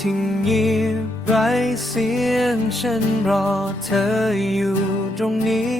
ที่เงียบไรเสียง ฉันรอเธออยู่ตรงนี้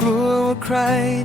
กลัวว่าใคร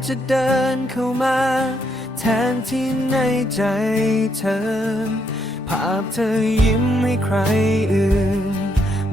จะเดินเข้ามา แทนที่ในใจเธอ ภาพเธอยิ้มให้ใครอื่น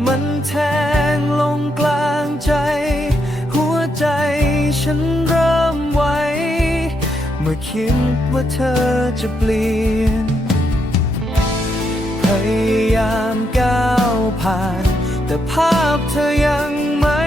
มันแทงลงกลางใจ หัวใจฉันเริ่มไหวเมื่อคิดว่าเธอจะเปลี่ยนพยายามก้าวผ่าน แต่ภาพเธอยังไม่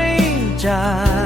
จาง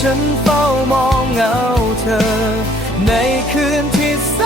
ฉันเฝ้ามองเงาเธอ ในคืนที่แส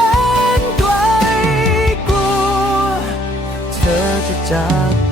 นไกลกลัว เธอจะจาก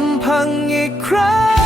ำพังอีกครั้ง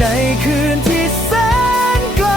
ในคืนที่แสนไกล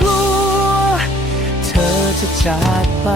กลัว เธอจะจากไป